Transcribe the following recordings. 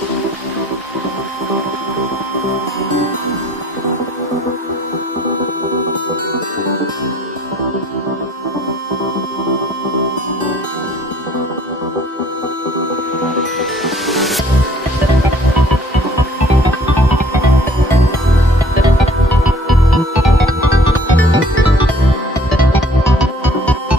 Thank you.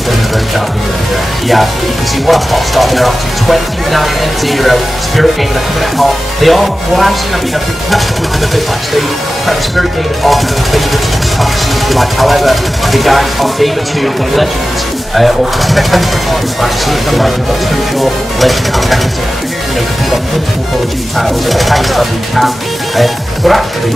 Here. Yeah, you can see a hot start they're up to 29 and 0. Spirit are coming at home. They are, what I've seen, I mean, I've been catched up with them a bit backstage. Kind of Spirit Gaming are the favourites of this competition, if you like. However, the guys on Game 2, the Legends, uh, or this match, if you like, you've got two more Legend and Legends, you know, compete on multiple Call of Duty titles at the highest level you can. Uh, but actually,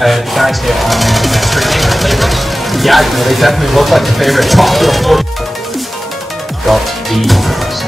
uh, the guys here on uh, Spirit are favourites. Yeah, you know, they definitely look like the favorite top of got the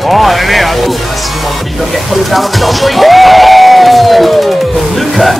Oh, yeah. Get pulled down. Luca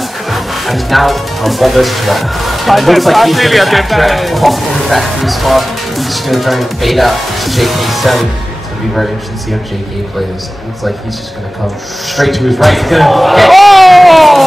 and now our brothers drop. It looks like he's going to backtrack, pop in the back from the squad. He's just going to try and bait out JK7. Be very interesting to see how JK plays. Looks like he's just going to come straight to his right. He's going to get, oh!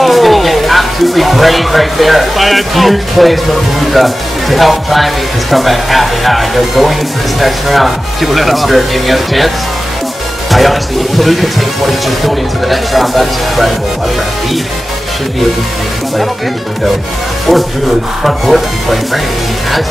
he's gonna get absolutely brave right there. Huge plays from Luka to help try and make this comeback happen. Now, I know going into this next round, Spirit Gaming us a chance. I honestly, if Luka takes what he's just doing into the next round, that's incredible. I mean, he should be able to make a play through the window or through the front door to be playing frankly. He has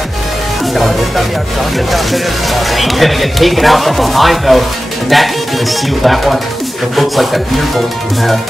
you he's gonna get taken out from behind though, and that is gonna seal that one. It looks like that we're going to have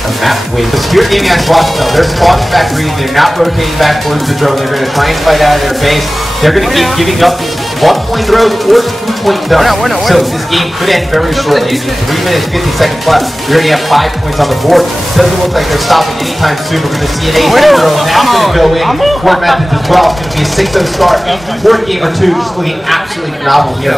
a map win. The Spirit Gaming has lost though. They're spawning back green. They're not rotating back towards the drone. They're gonna try and fight out of their base. They're gonna keep giving up these one point throws or two point throws. Bueno, bueno, So bueno. this game could end very shortly. Three minutes, 50 seconds left. We already have five points on the board. Doesn't look like they're stopping anytime soon. We're gonna see an ace Bueno, throw. and That's gonna go in. vamos. Four methods as well. It's gonna be a 6-0 start. Fourth game or two. Just looking absolutely phenomenal here.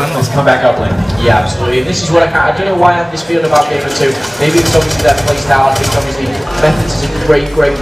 Let's come back up lane. Yeah, absolutely. And this is what I can I don't know why I have this feeling about Game of Two. Maybe it's obviously that play style. I think obviously Methods is a great, great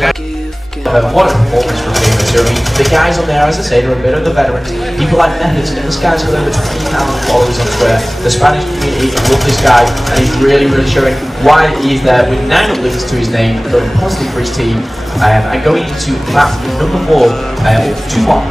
one. Uh, what a performance from of Two. I mean, the guys on there, as I say, they're a bit of the veterans. People like Methods, and this guy's got over 20,000 followers on Twitter. The Spanish community love this guy, and he's really, really showing why he's there with nine uplifts to his name, going positive for his team, um, and going into map number four, uh, 2-1.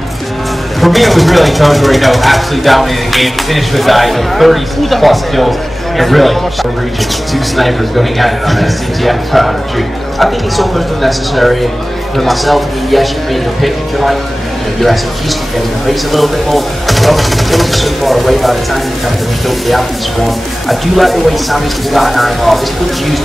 For me, it was really Tojo, you know, absolutely dominating the game. Finished with you know, 30 plus kills. And really, region, two snipers going at it on that CTF uh, retreat. I think it's almost unnecessary for myself. I mean, yes, you've made your pick if you like. You know, your SMGs can get in the face a little bit more. But obviously, the kills are so far away by the time you kind of up the Athens squad. I do like the way Sammy's got an IMR. This could use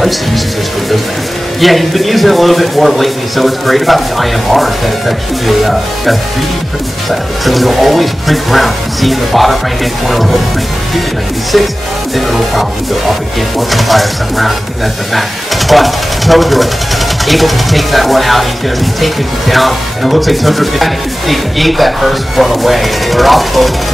this good, doesn't? Yeah, he's been using it a little bit more lately, so what's great about the IMR is that it's actually a, uh, a 3D print set. So it'll always print ground. You see in the bottom right hand corner 92 to 96, then it'll probably go up again once you fire some round. I think that's the max. But Tojo able to take that one out, he's going to be taking it down, and it looks like to they gave that first one away. They were off close to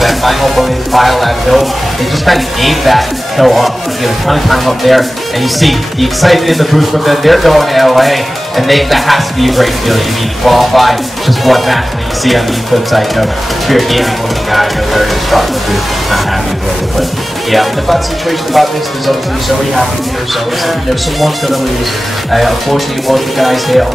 that final blade file that build. They just kind of gave that hill up. They get a ton of time up there, and you see the excitement in the booth from them. They're going to LA, and they that has to be a great feeling. I mean, qualify just one match, and you see on the flip side, you know, Spirit Gaming looking guy, you know, very booth, not happy with they put. Yeah, the bad situation about this is obviously so many happy for yourselves. You know, someone's going to lose. Uh, unfortunately, it was the guys here on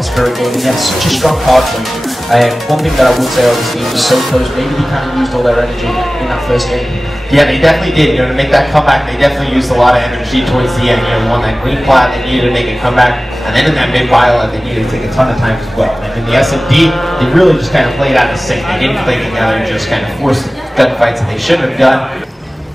Spirit Gaming. Had such a strong card point. Um, one thing that I would say, obviously, was so close. Maybe they kind of used all their energy in that first game. Yeah, they definitely did. You know, to make that comeback, they definitely used a lot of energy towards the end. You know, won that green plat, they needed to make a comeback, and then in that mid violet, they needed to take a ton of time as well. And in the SMD, they really just kind of played out of sync. They didn't play together, just kind of forced gunfights that they shouldn't have done.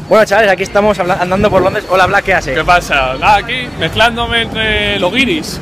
Bueno, chavales, aquí estamos andando por Londres. Hola, Black, ¿qué hace? ¿Qué pasa? Nada, aquí mezclándome entre los guiris.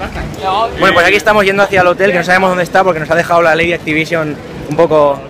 Bueno, pues aquí estamos yendo hacia el hotel, que no sabemos dónde está porque nos ha dejado la Lady Activision un poco...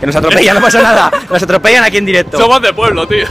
Que nos atropellan, no pasa nada. Nos atropellan aquí en directo. Somos de pueblo, tío.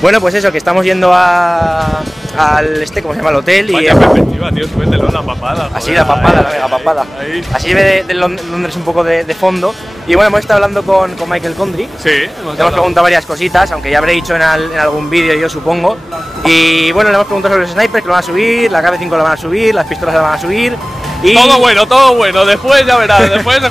Bueno, pues eso, que estamos yendo a, al este, ¿cómo se llama? El hotel y... Vaya perspectiva, tío, súbetelo la papada. Así joder, la papada, ahí, la mega ahí, papada. Ahí. Así ve de, de Lond- Londres un poco de, de fondo. Y bueno, hemos estado hablando con, con Michael Condry. Sí, hemos Le hemos preguntado varias cositas, aunque ya habré dicho en, al- en algún vídeo yo supongo. Y bueno, le hemos preguntado sobre los snipers que lo van a subir, la KB5 la van a subir, las pistolas la van a subir. Y, Todo bueno, todo bueno. Después ya verás. Después es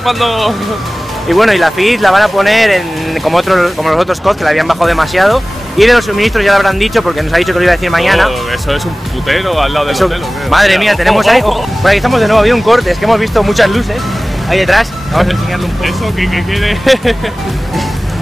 cuando. Y bueno, y la FIT la van a poner en, como, otros, como los otros COD que la habían bajado demasiado. Y de los suministros ya lo habrán dicho porque nos ha dicho que lo iba a decir mañana. Oh, eso es un putero al lado del Eso- hotel. madre mía, tenemos ojo, ahí. Por aquí estamos de nuevo, ha habido un corte, es que hemos visto muchas luces ahí detrás. Vamos a enseñarle un poco. Eso que, que quiere.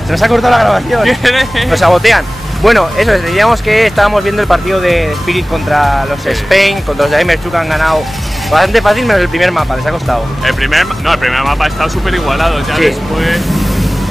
Se nos ha cortado la grabación. Nos sabotean. Bueno, eso, es, decíamos que estábamos viendo el partido de Spirit contra los Spain, contra los Gamers que han ganado bastante fácil, menos el primer mapa, les ha costado. El primer, no, el primer mapa ha estado súper igualado. Ya Sí. después.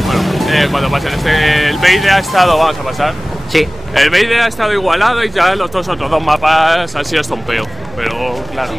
Bueno, eh, cuando pasen este. El Beide ha estado, vamos a pasar. Sí, El Beide ha estado igualado y ya los dos otros dos mapas han sido estompeo. Pero claro.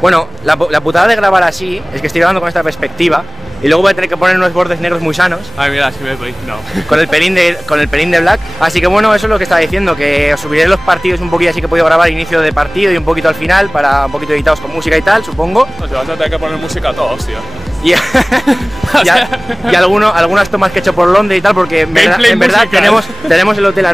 bueno, la putada de grabar así es que estoy grabando con esta perspectiva y luego voy a tener que poner unos bordes negros muy sanos Ay, mira, si me voy. No. con el pelín de con el pelín de black. Así que bueno, eso es lo que estaba diciendo, que os subiré los partidos un poquito así que he podido grabar inicio de partido y un poquito al final para un poquito editados con música y tal, supongo. O sea, vas a tener que poner música a todos, tío. Y, y, a- y alguno- algunas tomas que he hecho por Londres y tal, porque en verdad, en tenemos, tenemos el hotel a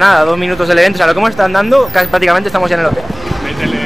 nada, dos minutos del evento, o sea, lo que hemos estado andando, casi prácticamente estamos ya en el hotel. Métele.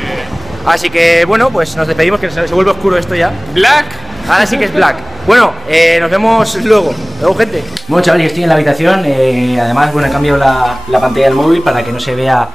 Así que bueno, pues nos despedimos, que se, se vuelve oscuro esto ya. Black. Ahora sí que es black. Bueno, eh, nos vemos luego. Luego, gente. Bueno, chavales, estoy en la habitación. eh, además, bueno, he cambiado la, la pantalla del móvil para que no se vea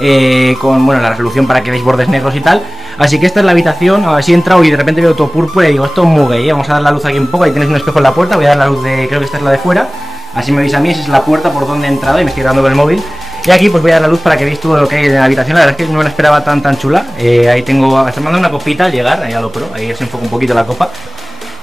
eh, con bueno, la resolución para que veáis bordes negros y tal. Así que esta es la habitación. Así he entrado y de repente veo todo púrpura y digo, esto es muy gay. Vamos a dar la luz aquí un poco. Ahí tenéis un espejo en la puerta. Voy a dar la luz de, creo que esta es la de fuera. Así me veis a mí, esa es la puerta por donde he entrado y me estoy grabando con el móvil. Y aquí pues voy a dar la luz para que veáis todo lo que hay en la habitación. La verdad es que no me la esperaba tan tan chula. Ahí tengo, me mandando una copita al llegar, ahí a lo pro, ahí os enfoco un poquito la copa.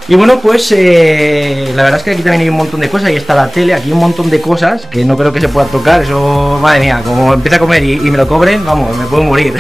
Y bueno, pues eh, la verdad es que aquí también hay un montón de cosas, ahí está la tele, aquí un montón de cosas que no creo que se pueda tocar, eso, madre mía, como empiece a comer y, y me lo cobren, vamos, me puedo morir.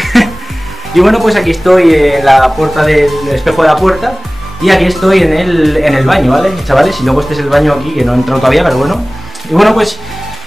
y bueno, pues aquí estoy en la puerta del espejo de la puerta y aquí estoy en el, en el baño, ¿vale, chavales? Y luego este es el baño aquí, que no he entrado todavía, pero bueno. Y bueno, pues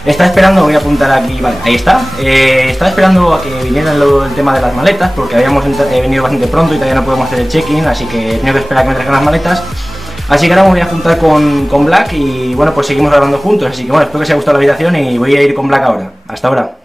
está esperando, voy a apuntar aquí, vale, ahí está. Eh, estaba esperando a que viniera el tema de las maletas, porque habíamos venido bastante pronto y todavía no podemos hacer el check-in, así que he tenido que esperar a que me traigan las maletas. Así que ahora me voy a juntar con, con Black y bueno, pues seguimos grabando juntos. Así que bueno, espero que os haya gustado la habitación y voy a ir con Black ahora. Hasta ahora.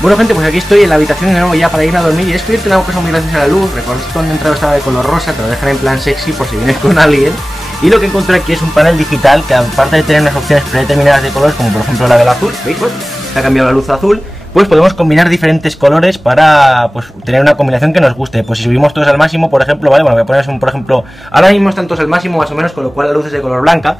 Bueno gente, pues aquí estoy en la habitación de nuevo ya para irme a dormir y he descubierto una cosa muy graciosa a la luz, recordad que cuando entrado estaba de color rosa, te lo dejan en plan sexy por si vienes con alguien y lo que encontré aquí es un panel digital que aparte de tener unas opciones predeterminadas de colores como por ejemplo la del azul, ¿veis? Pues, se ha cambiado la luz a azul, pues podemos combinar diferentes colores para pues, tener una combinación que nos guste. Pues si subimos todos al máximo, por ejemplo, ¿vale? Bueno, voy a poner un, por ejemplo, ahora mismo están todos al máximo más o menos, con lo cual la luz es de color blanca,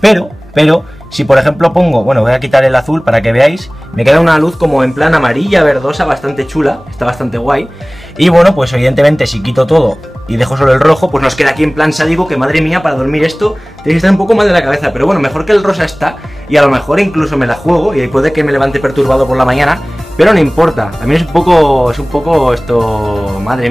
pero, pero, si por ejemplo pongo, bueno, voy a quitar el azul para que veáis, me queda una luz como en plan amarilla, verdosa, bastante chula, está bastante guay. Y bueno, pues evidentemente si quito todo y dejo solo el rojo, pues nos queda aquí en plan sádico que madre mía, para dormir esto tiene que estar un poco mal de la cabeza. Pero bueno, mejor que el rosa está y a lo mejor incluso me la juego y puede que me levante perturbado por la mañana, pero no importa. También es un poco, es un poco esto, madre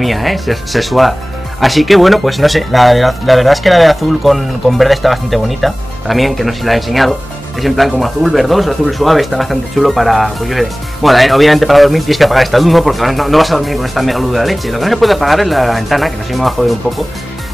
mía, ¿eh? Sexual. Así que bueno, pues no sé, la, verdad es que la de azul con, con, verde está bastante bonita, también, que no sé si la he enseñado. Es en plan como azul verdoso, azul suave, está bastante chulo para, pues yo sé, bueno, obviamente para dormir tienes que apagar esta luz, ¿no? Porque no, vas a dormir con esta mega luz de la leche. Lo que no se puede apagar es la ventana, que no sé me va a joder un poco.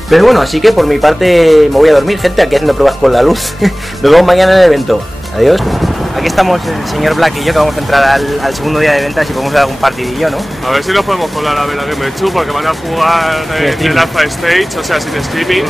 Pero bueno, así que por mi parte me voy a dormir, gente, aquí haciendo pruebas con la luz. Nos vemos mañana en el evento. Adiós. Aquí estamos el señor Black y yo que vamos a entrar al, segundo día de ventas y podemos ver algún partidillo, ¿no? A ver si nos podemos colar a ver a Game Chu porque van a jugar en el Alpha Stage, o sea, sin streaming.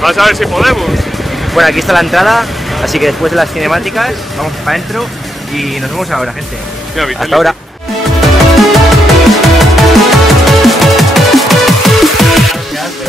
Vamos a ver si podemos. Bueno, aquí está la entrada, así que después de las cinemáticas vamos para adentro y nos vemos ahora, gente. Hasta ahora.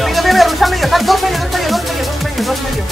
Mira, mira, medio, están dos medios, dos medios, dos medios, dos medios, dos medios.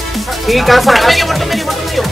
Sí, casa. Por medio, por medio, por medio.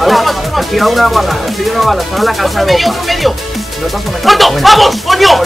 Aquí a una bala, aquí una bala, está en la casa. Por medio, por medio. No te asomes. ¡Muerto! ¡Vamos, coño!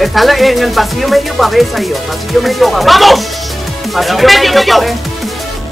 Está en el pasillo medio para ver, Sayo. Pasillo medio para ver. ¡Vamos! Medio, medio.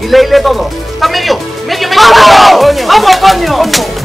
Y leíle todo. Está medio, medio, medio. ¡Vamos! ¡Vamos, coño!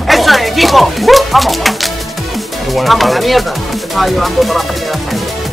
Eso es, equipo. Vamos. Vamos, la mierda. Te estaba llevando todas las primeras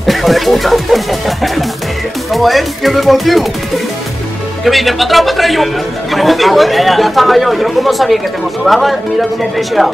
Hijo de puta. ¿Cómo es? ¡Qué emotivo! ¿Qué me dices? ¿Para atrás, para atrás yo? ¡Qué emotivo, eh! Ya estaba yo. Yo como sabía que te motivaba, mira cómo he llegado.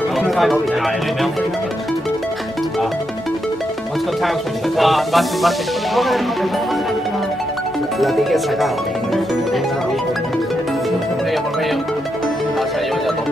Ah, base, base. La tiene que sacar. Por medio, por medio. O sea, yo ya todo.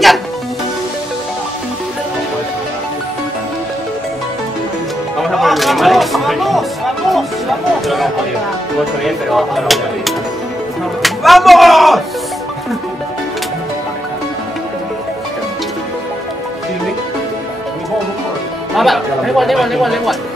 ¡Ya! Vamos a poner el vamos, vamos, vamos, vamos. bien, pero ¡Vamos! Ah, vale, da igual, da igual, da igual, da igual.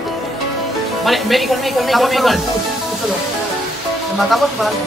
Vale, medical, medical, medical, medical. Nos matamos para algo.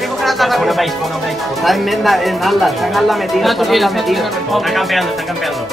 Tengo que atacar. Una una. Está en Menda, en Alda, está en Alda metido, está en metido. Campeando, están campeando.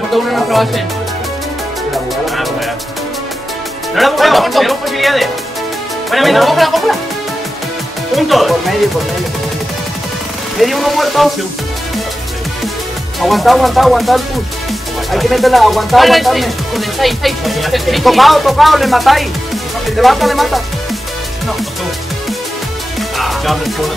Muerto uno en nuestra base. Ah. No lo hemos jugado, tenemos posibilidades. Buena meta. Cógela, cógela. Puntos. Por medio, por medio, por medio. Medio uno muerto. Aguantad, aguantad, aguantad el push. Hay que meterla, 6, 6. Tocado, tocado, le matáis. Le mata, le mata.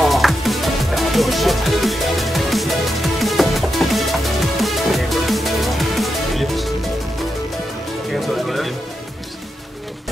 Oh.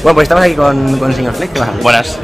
Bueno, pues estamos aquí con, con el señor Fleck. ¿qué pasa? Buenas.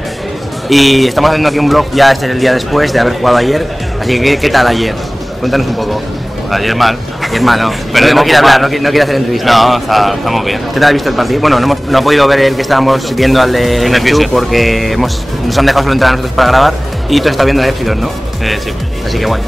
Y estamos haciendo aquí un blog, ya este es el día después de haber jugado ayer. Así que, ¿qué, qué tal ayer? Cuéntanos un poco. Ayer mal. Hermano, Pero no, no quiere hablar, no quiere, no quiere hacer entrevista. No, está- estamos bien. ¿Qué tal has visto el partido? Bueno, no, hemos, no he podido ver el que estábamos viendo al de. YouTube porque hemos, nos han dejado solo entrar a nosotros para grabar y tú estás viendo el Epsilon, ¿no? Eh, sí. Así que bueno.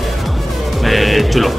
Eh, chulo.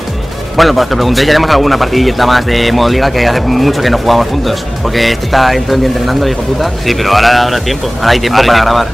Bueno, para los que preguntéis, ya haremos alguna partidita más de modo liga que hace mucho que no jugamos juntos. Porque este está todo el día entrenando, hijo puta. Sí, pero ahora habrá tiempo. Ahora hay tiempo Ahora para hay grabar.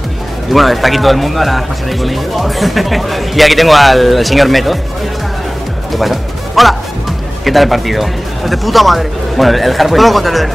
Y bueno, está aquí todo el mundo, ahora pasaré con ellos. y aquí tengo al, al señor Meto. ¿Qué pasa? Hola, ¿Qué tal el partido? de puta madre. Bueno, el Hardpoint. Todo lo contrario.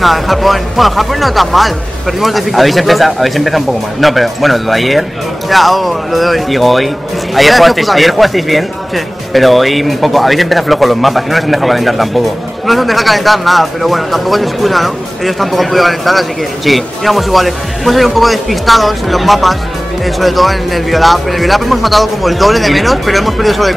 No, el Hardpoint. Bueno, el Hardpoint no es tan mal. Perdimos de 5 Habéis puntos. empezado, habéis empezado un poco mal. No, pero bueno, lo de ayer, Ya, oh, lo de hoy. digo hoy. Ayer jugasteis, ayer jugasteis bien, Sí. pero hoy un poco. Habéis empezado flojos los mapas, que no les han dejado calentar tampoco. No nos han dejado calentar nada, pero bueno, tampoco es excusa, ¿no? Ellos tampoco han podido calentar, así que Sí. digamos iguales. Hemos salido un poco despistados en los mapas, eh, sobre todo en el Biolab. En el Biolab hemos matado como el doble de menos, pero hemos perdido solo el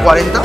40.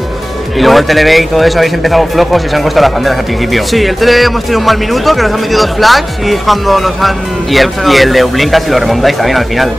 Y luego el TLB y todo eso habéis empezado flojos y se han costado las banderas al principio. Sí, el tele hemos tenido un mal minuto, que nos han metido dos flags y es cuando nos han... Y el, y el de sacado- Ublin casi lo remontáis también al final.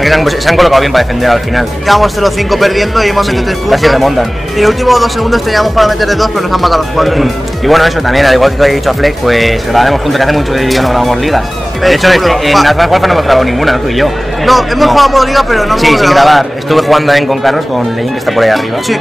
Que se han, se han colocado bien para defender al final. Llevamos 0-5 perdiendo y hemos Sí, metido 3 puntos. casi remontan. Y en los últimos dos segundos teníamos para meter de dos, pero nos han matado los jugadores. Y bueno, eso también, al igual que he dicho a Flex, pues grabaremos juntos, que hace mucho que yo no grabamos ligas. De hecho, seguro. este- en Va. Advance Warfare no hemos grabado ninguna, tú y yo. No, hemos jugado modo liga, pero no Sí, hemos sin grabado. grabar. Estuve jugando también con Carlos, con Lein, que está por ahí arriba. Sí,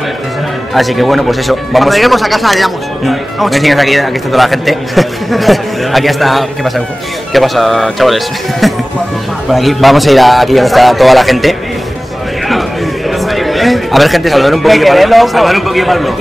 Así que bueno, pues eso. cuando Vamos. lleguemos a casa hallamos. Mm. Vamos, Me aquí, aquí está toda la gente. aquí está. ¿Qué pasa, Ufo? ¿Qué pasa, chavales? Por aquí vamos a ir a aquí donde está toda la gente. A ver, gente, saludar un poquillo para el Saludar un poquillo para el blog.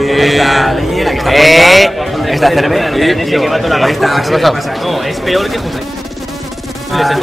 Eh, está Cerve. Ahí está, ¿qué ha pasado? No, es peor que José.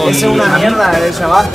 Es una mierda el chaval.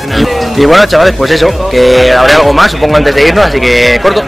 Y bueno, chavales, pues eso, que habrá algo más, supongo, antes de irnos, así que corto.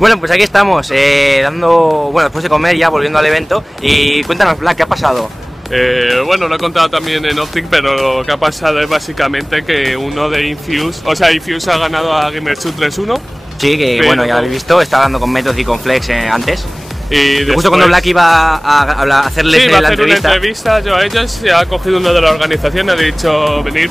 Bueno, pues aquí estamos, eh, dando, bueno, después de comer ya, volviendo al evento. Y cuéntanos, Black, ¿qué ha pasado? Eh, bueno, lo he contado también en Optic, pero lo que ha pasado es básicamente que uno de Infuse, o sea, Infuse ha ganado a Gamersu 3-1. Sí, que Pero- bueno, ya lo habéis visto, estaba hablando con Metos y con Flex eh, antes. Y después, justo cuando Black iba a, a- a hacerle Sí, a la hacer entrevista. una entrevista yo a ellos y ha cogido uno de la organización ha dicho venir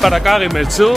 para acá, Gamersu,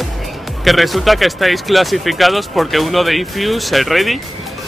que resulta que estáis clasificados porque uno de Infuse, el Ready,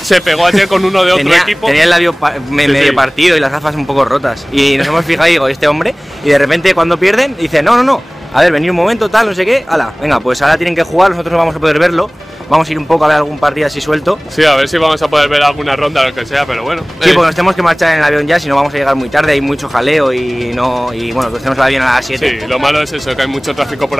se pegó ayer con uno de otro Tenía, equipo. tenía el labio pa- me- Sí, medio sí. partido y las gafas un poco rotas. Y nos hemos fijado y digo, este hombre, y de repente cuando pierden, dice, no, no, no, a ver, venir un momento, tal, no sé qué, ala, venga, pues ahora tienen que jugar, nosotros no vamos a poder verlo, vamos a ir un poco a ver algún partido así suelto. Sí, a ver si vamos a poder ver alguna ronda o lo que sea, pero bueno. Sí, porque nos tenemos que marchar en el avión ya, si no vamos a llegar muy tarde, hay mucho jaleo y no y bueno, pues tenemos el avión a las 7. Sí, lo malo es eso, que hay mucho tráfico por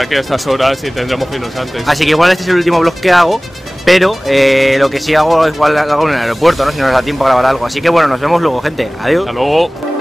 aquí a estas horas y tendremos que irnos antes. Así que igual este es el último vlog que hago, pero eh, lo que sí hago es igual hago en el aeropuerto, ¿no? Si no nos da tiempo a grabar algo. Así que bueno, nos vemos luego, gente. Adiós. Hasta luego.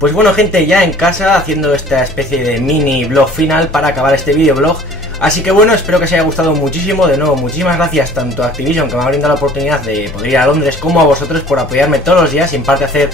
Pues bueno gente, ya en casa haciendo esta especie de mini blog final para acabar este videoblog. Así que bueno, espero que os haya gustado muchísimo. De nuevo, muchísimas gracias tanto a Activision que me ha brindado la oportunidad de poder ir a Londres como a vosotros por apoyarme todos los días y en parte hacer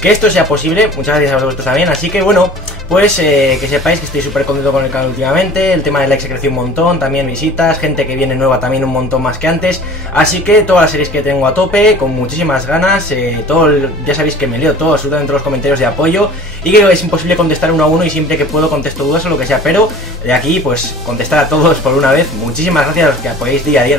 que esto sea posible. Muchas gracias a vosotros también. Así que bueno, pues eh, que sepáis que estoy súper contento con el canal últimamente. El tema de likes ha crecido un montón, también visitas, gente que viene nueva también un montón más que antes. Así que todas las series que tengo a tope, con muchísimas ganas. eh, todo ya sabéis que me leo todo, absolutamente los comentarios de apoyo. Y que es imposible contestar uno a uno y siempre que puedo contesto dudas o lo que sea. Pero de aquí, pues contestar a todos por una vez. Muchísimas gracias a los que apoyáis día a día,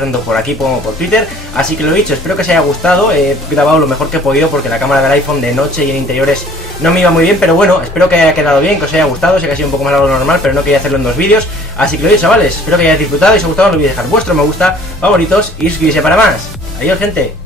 tanto por aquí como por Twitter. Así que lo he dicho, espero que os haya gustado. He grabado lo mejor que he podido porque la cámara del iPhone de noche y interiores no me iba muy bien. Pero bueno, espero que haya quedado bien, que os haya gustado. Sé que ha sido un poco más largo lo normal, pero no quería hacerlo en dos vídeos. Así que lo dicho, chavales. Espero que hayáis disfrutado y si os ha gustado, no olvidéis dejar vuestro me gusta, favoritos y suscribirse para más. Adiós, gente.